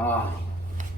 아,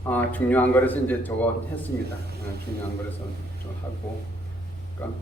아 중요한 거라서 이제 저거 했습니다. 아, 중요한 거라서 좀 하고, 그러니까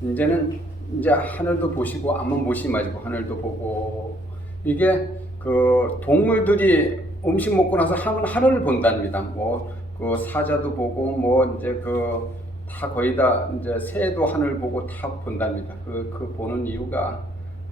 이제는 이제 하늘도 보시고 앞만 보시 마시고 하늘도 보고 이게 그 동물들이 음식 먹고 나서 하늘 하늘을 본답니다. 뭐 그 사자도 보고 뭐 이제 그 다 거의 다 이제 새도 하늘 보고 다 본답니다. 그 그 보는 이유가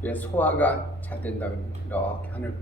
소화가 잘 된다 그럽니다. 이렇게 하늘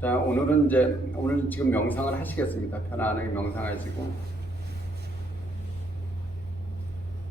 자 오늘은 이제 오늘 지금 명상을 하시겠습니다. 편안하게 명상하시고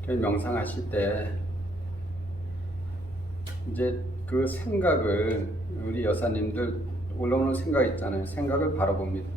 그 명상하실 때 이제 그 생각을 우리 여사님들 올라오는 생각 있잖아요. 생각을 바라봅니다.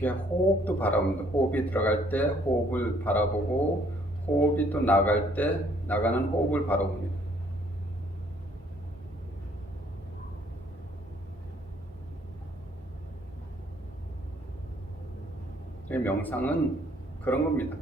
그냥 호흡도 바라봅니다. 호흡이 들어갈 때 호흡을 바라보고 호흡이 또 나갈 때 나가는 호흡을 바라봅니다. 이 명상은 그런 겁니다.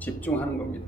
집중하는 겁니다.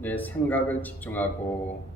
내 생각을 집중하고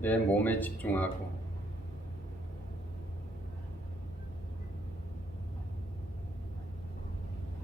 내 몸에 집중하고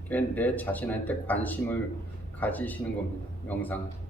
그게 내 자신한테 관심을 가지시는 겁니다. 명상은.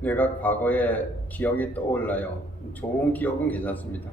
내가 과거의 기억이 떠올라요. 좋은 기억은 괜찮습니다.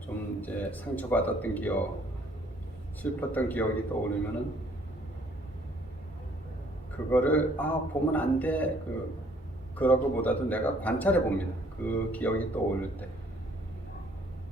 좀 이제 상처받았던 기억, 슬펐던 기억이 떠오르면은 그거를 아 보면 안 돼. 그 그러고보다도 내가 관찰해 봅니다. 그 기억이 떠오를 때.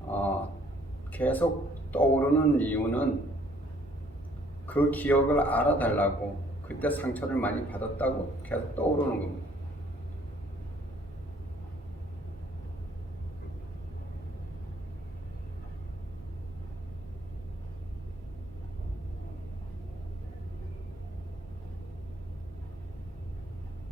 아 계속 떠오르는 이유는 그 기억을 알아달라고 그때 상처를 많이 받았다고 계속 떠오르는 겁니다.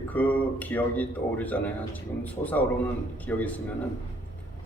그, 그 기억이 떠오르잖아요. 지금 솟아오르는 기억이 있으면은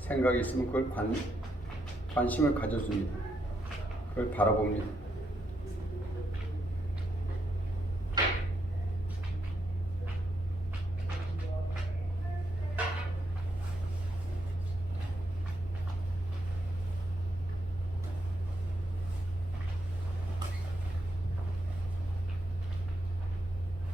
생각이 있으면 그걸 관, 관심을 가져줍니다. 그걸 바라봅니다.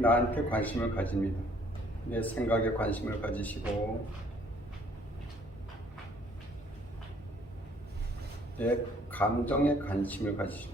나한테 관심을 가집니다. 내 생각에 관심을 가지시고 내 감정에 관심을 가지십니다.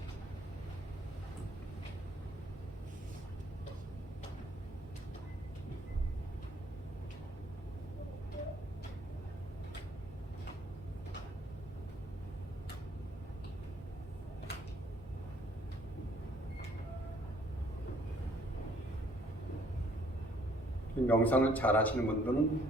명상을 잘 하시는 분들은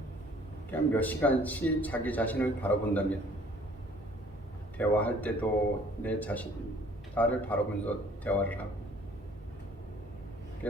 그냥 몇 시간씩 자기 자신을 바라본다면 대화할 때도 내 자신, 나를 바라보면서 대화를 하고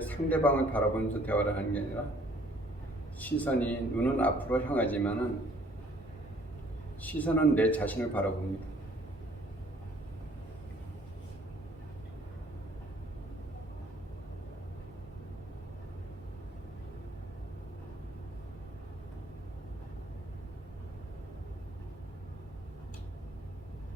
상대방을 바라보면서 대화를 하는 게 아니라 시선이 눈은 앞으로 향하지만은 시선은 내 자신을 바라봅니다.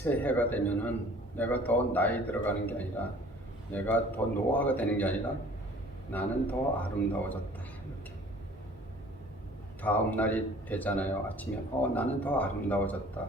새해가 되면은 내가 더 나이 들어가는 게 아니라 내가 더 노화가 되는 게 아니라 나는 더 아름다워졌다 이렇게. 다음 날이 되잖아요 아침에. 어 나는 더 아름다워졌다.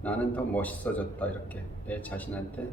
나는 더 멋있어졌다 이렇게 내 자신한테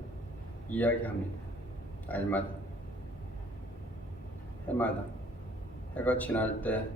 이야기합니다. 날마다 해마다. 해가 지날 때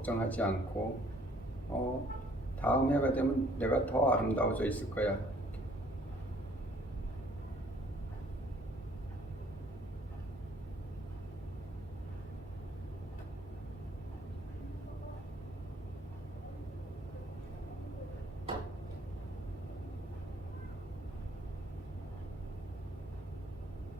걱정하지 않고 어 다음 해가 되면 내가 더 아름다워져 있을 거야.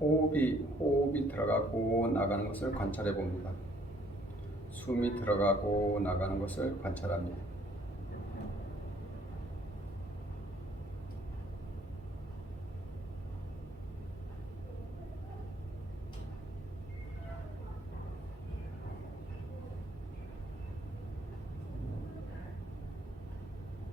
호흡이 호흡이 들어가고 나가는 것을 관찰해 봅니다. 숨이 들어가고 나가는 것을 관찰합니다.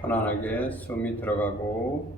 편안하게 숨이 들어가고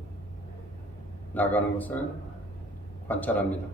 나가는 것을 관찰합니다.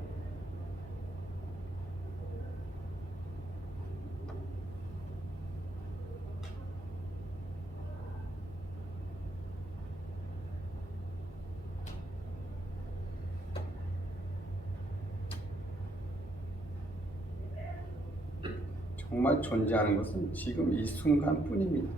정말 존재하는 것은 지금 이 순간뿐입니다.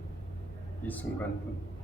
이 순간뿐.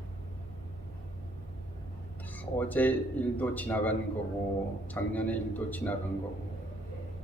다 어제 일도 지나간 거고 작년의 일도 지나간 거고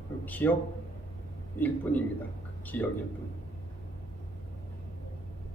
그 기억일 뿐입니다. 그 기억일 뿐.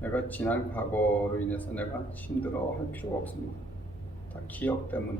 내가 지난 과거로 인해서 내가 힘들어 할 필요가 없습니다. 다 기억 때문에.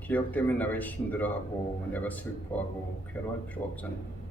기억 때문에 내가 힘들어하고 내가 슬퍼하고 괴로워할 필요 없잖아요.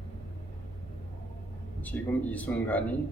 지금 이 순간이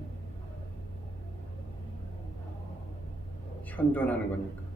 현존하는 거니까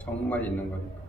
정말 있는 거니까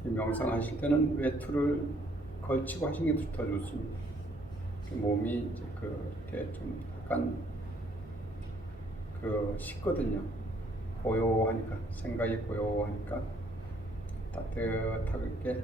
이 명상하실 때는 외투를 걸치고 하시는 게 더 좋습니다. 그 몸이 이제 그 이렇게 좀 약간 그 식거든요. 고요하니까 생각이 고요하니까 따뜻하게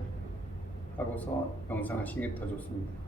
하고서 명상하시는 게 더 좋습니다.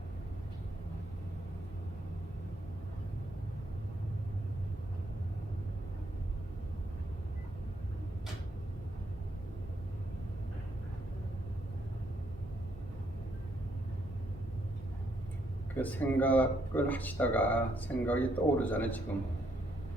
그 생각을 하시다가 생각이 떠오르잖아요 지금.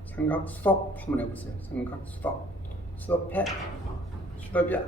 생각 수업 한번 해보세요. 생각 수업 수업해. 수업이야.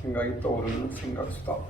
생각이 떠오르는 생각 수업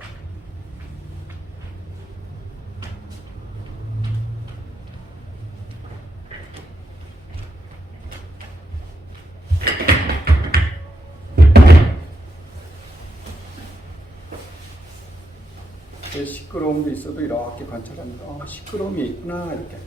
그 시끄러움도 있어도 이렇게 관찰합니다. 어, 시끄러움이 있구나 이렇게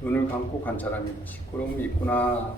눈을 감고 관찰합니다. 시끄러움이 있구나.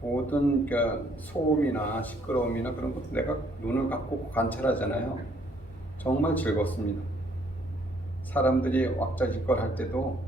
모든 그 소음이나 시끄러움이나 그런 것도 내가 눈을 감고 관찰하잖아요. 정말 즐겁습니다. 사람들이 왁자지껄 할 때도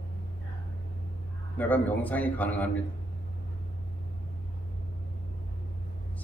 내가 명상이 가능합니다.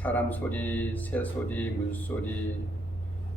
사람 소리, 새 소리, 물 소리,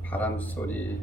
바람 소리,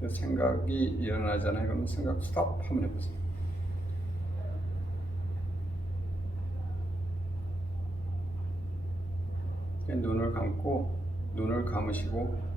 그 생각이 일어나잖아요. 그러면 생각 스톱 한번 해보세요. 눈을 감고 눈을 감으시고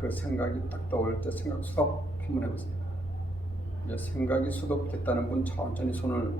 그 생각이 딱 떠올 때 생각 스톱 한번 해보세요. 이제 생각이 수독됐다는 분 천천히 손을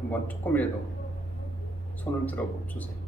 한번 조금이라도 손을 들어 주세요.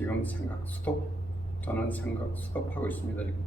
지금 생각 수독 저는 생각 수독하고 있습니다 지금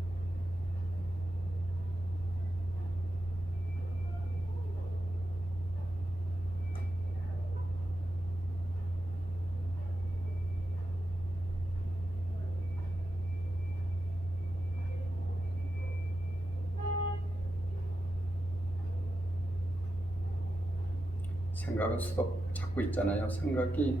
생각은 수도 잡고 있잖아요. 생각이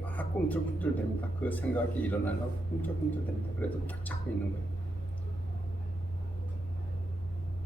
막 꿈틀꿈틀 됩니다. 그 생각이 일어나면 꿈틀꿈틀 됩니다. 그래도 딱 잡고 있는 거예요.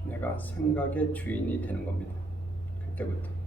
내가 생각의 주인이 되는 겁니다. 그때부터.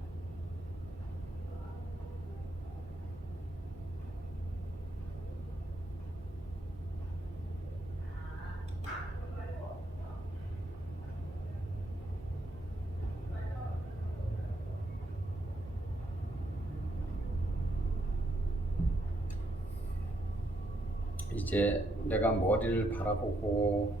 이제 내가 머리를 바라보고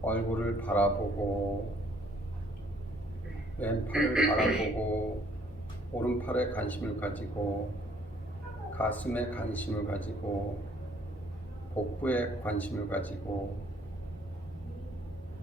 얼굴을 바라보고 왼팔을 바라보고 오른팔에 관심을 가지고 가슴에 관심을 가지고 복부에 관심을 가지고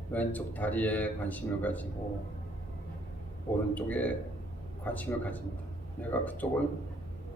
왼쪽 다리에 관심을 가지고 오른쪽에 관심을 가집니다. 내가 그쪽을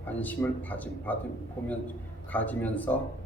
관심을 받이, 받 보면 가지면서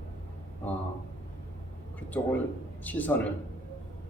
어, 그쪽을 시선을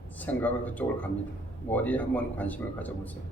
생각을 그쪽으로 갑니다. 머리에 한번 관심을 가져보세요.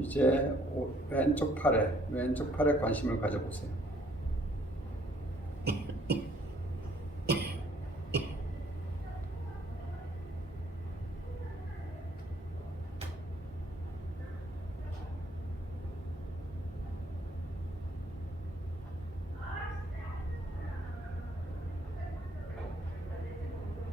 이제 오- 왼쪽 팔에 왼쪽 팔에 관심을 가져보세요.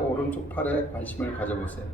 오른쪽 팔에 관심을 가져보세요.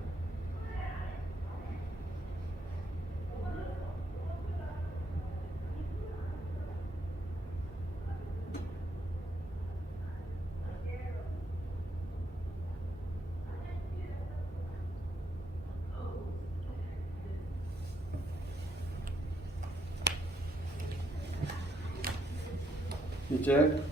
이제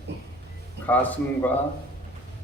가슴과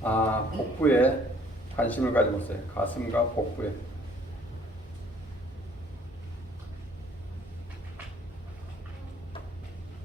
아, 복부에 관심을 가지고 있어요. 가슴과 복부에.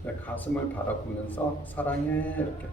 네, 가슴을 바라보면서 사랑해 이렇게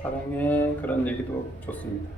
사랑해 그런 얘기도 좋습니다.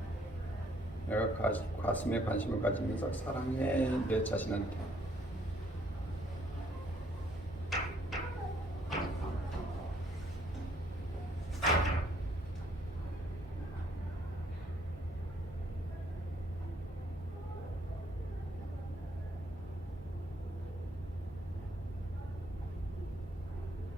내가 가, 가슴에 관심을 가지면서 사랑해 내 자신한테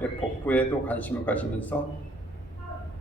네, 복부에도 관심을 가지면서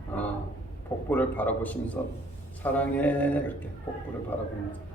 어, 복부를 바라보시면서 사랑해 이렇게 복부를 바라보면서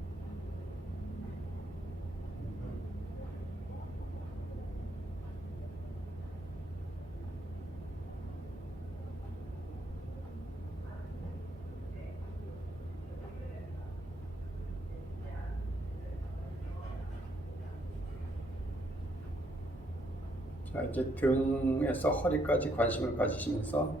자 이제 등에서 허리까지 관심을 가지시면서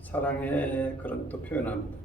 사랑해 그런 또 표현합니다.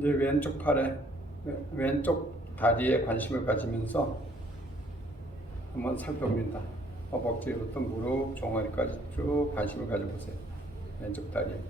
이제 왼쪽 팔에 왼쪽 다리에 관심을 가지면서 한번 살펴봅니다. 허벅지부터 무릎, 종아리까지 쭉 관심을 가져보세요. 왼쪽 다리에.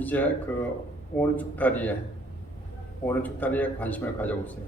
이제 그 오른쪽 다리에 오른쪽 다리에 관심을 가져보세요.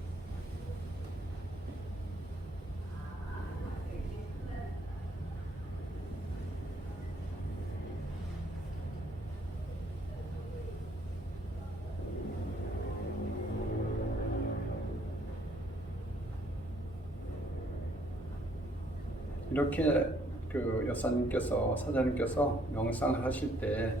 이렇게 그 여사님께서 사장님께서 명상을 하실 때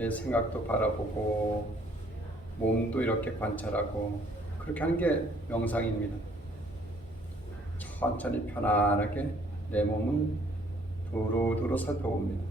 내 생각도 바라보고 몸도 이렇게 관찰하고 그렇게 하는 게 명상입니다. 천천히 편안하게 내 몸을 두루두루 살펴봅니다.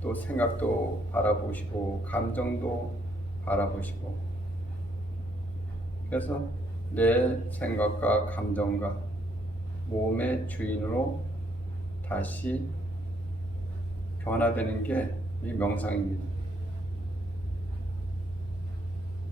또 생각도 바라보시고 감정도 바라보시고 그래서 내 생각과 감정과 몸의 주인으로 다시 변화되는 게 이 명상입니다.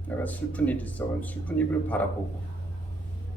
내가 슬픈 일이 있어 그럼 슬픈 일을 바라보고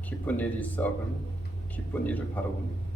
기쁜 일이 있어 그럼 기쁜 일을 바라봅니다.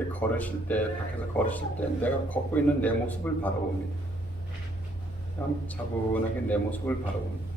이렇게 걸으실 때, 밖에서 걸으실 때 내가 걷고 있는 내 모습을 바라봅니다. 그냥 차분하게 내 모습을 바라봅니다.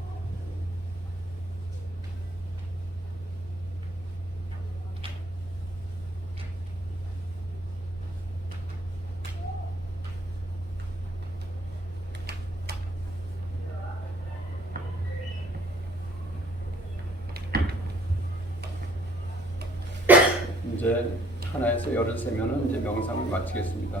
이제 하나에서 열을 세면은 이제 명상을 마치겠습니다.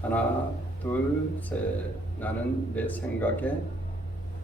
하나, 둘, 셋. 나는 내 생각의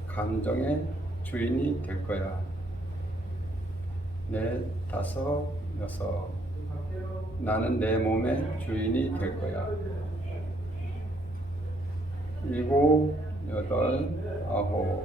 감정의 주인이 될 거야. 넷, 다섯, 여섯. 나는 내 몸의 주인이 될 거야. 일곱, 여덟, 아홉.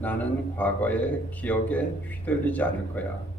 나는 과거의 기억에 휘둘리지 않을 거야.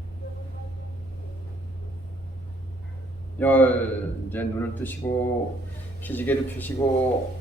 열, 이제 눈을 뜨시고 기지개를 주시고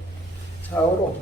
좌우로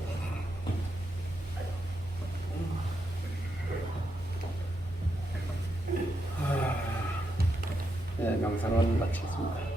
네, 명상은 마치겠습니다.